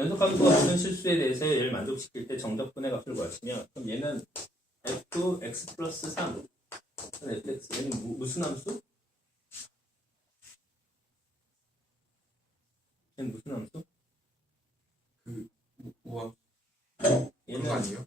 연속함수가 모든 실수에 대해서 얘를 만족시킬 때 정적분의 값을 구하시면 그럼 얘는 f x 플러스 3 fx 얘는 무, 무슨 함수? 얘는 무슨 함수? 우- 우와 얘는 거 아니에요?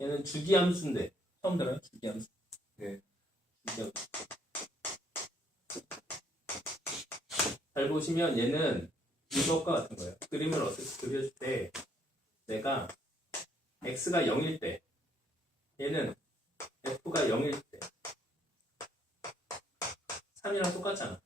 얘는 주기함수인데 처음 들어요? 주기함수. 네. 주기함수. 잘 보시면 얘는 이것과 같은 거예요. 그림을 어떻게 그려줄 때 내가 x가 0일 때 얘는 f가 0일 때 3이랑 똑같잖아.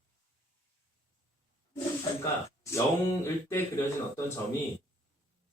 그러니까 0일 때 그려진 어떤 점이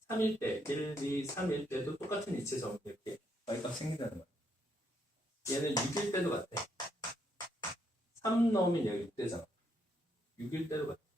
3일 때, 1, 2, 3일 때도 똑같은 위치의 점이 이렇게 y값 생긴다는 거야. 얘는 6일 때도 같아. 3 넣으면 얘가 6대잖아. 6일 때도 같아.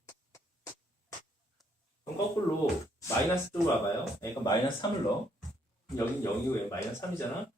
그럼 거꾸로 마이너스 쪽으로 와봐요. 그러니까 마이너스 3을 넣어. 여긴 0이고 얘 마이너스 3이잖아.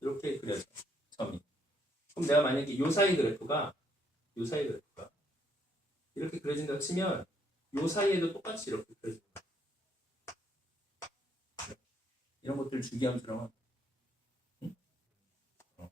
이렇게 그려져. 점이. 그럼 내가 만약에 요 사이 그래프가 요 사이 그래프가 이렇게 그려진다고 치면 요 사이에도 똑같이 이렇게 그려져. 이런 것들 주기함수라고 합니다. 응? 어.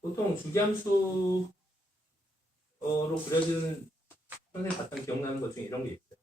보통 주기함수로 그려지는 선생님 봤던 기억나는 것 중에 이런 게 있어요.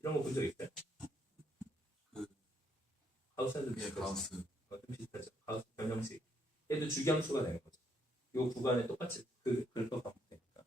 이런 거 본 적 있어요? 그- 가우스한테 예 가우스 어, 좀 비슷하죠. 가우스 변형식. 얘도 주기함수가 되는 거죠. 이 구간에 똑같이 그 그래프가 반복되니까.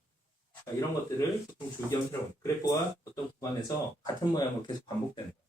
그러니까 이런 것들을 보통 주기함수라고. 그래프가 어떤 구간에서 같은 모양으로 계속 반복되는 거예요.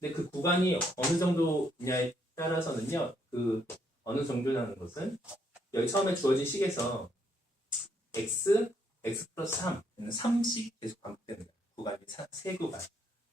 근데 그 구간이 어느 정도냐에 따라서는요, 그 어느 정도라는 것은 여기 처음에 주어진 식에서 x, x 플러스 3, 3씩 계속 거예요. 구간이 사- 세 구간.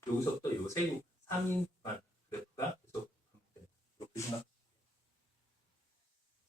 여기서부터 요세 구간, 3인 구간 그래프가 계속 거예요. 이렇게 생각.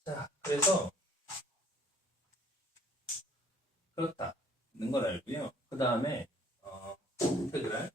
자, 그래서 그렇다는 걸 알고요. 그 다음에 어, 인테그랄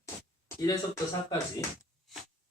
1에서부터 4까지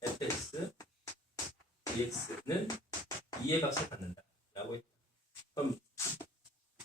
fx dx는 2의 값을 갖는다 라고 했다. 그럼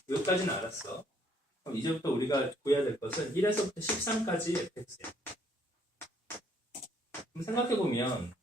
여기까지는 알았어. 그럼 이제부터 우리가 구해야 될 것은 1에서부터 13까지 fx예요. 그럼 생각해 보면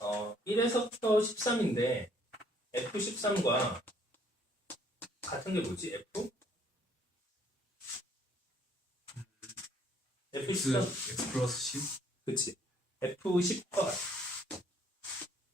어, 1에서부터 13인데 F13과 같은 게 뭐지? F? X F13 X 플러스 10 그치 F10과 같아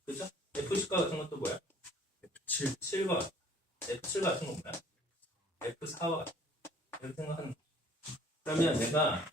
그죠? F10과 같은 것도 뭐야? F7 7과 같아 F7 같은 건 뭐야? F4와 같아 이렇게 생각하는 그러면 내가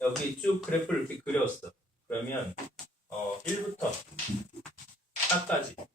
여기 쭉 그래프를 이렇게 그렸어 그러면 어 1부터 4까지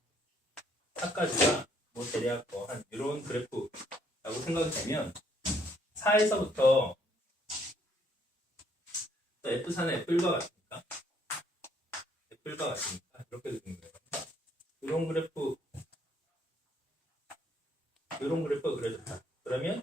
4까지가 뭐 대략 뭐한 이런 그래프라고 생각이 되면 4에서부터 또 F4는 F1과 같으니까 F1과 같으니까 이렇게 되는 거예요. 이런 그래프 이런 그래프가 그려졌다. 그러면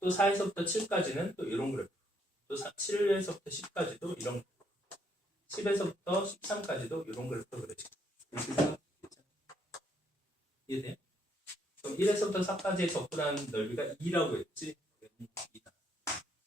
또 4에서부터 7까지는 또 이런 그래프 또 7에서부터 10까지도 이런 10에서부터 13까지도 이런 그래프가 생각되겠죠? 이해돼요? 그럼 1에서부터 4까지의 적분한 넓이가 2라고 했지? 2다.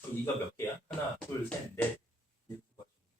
그럼 2가 몇 개야? 하나, 둘, 셋, 넷. 이렇게 구하시면 돼요.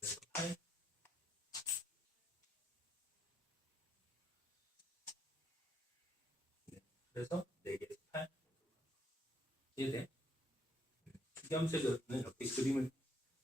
그래서 8. 네. 그래서 4개에서 8. 이해돼? 주기함수는 이렇게 그림을,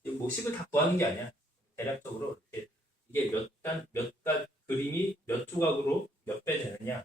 이뭐 식을 다 구하는 게 아니야. 대략적으로 이렇게 이게 몇 단, 몇 단, 그림이 몇 조각으로 몇 배 되느냐.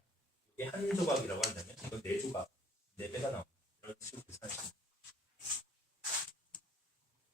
이게 한 조각이라고 한다면 이건 네 조각, 네 배가 나온다. 이런 식으로 계산하시면.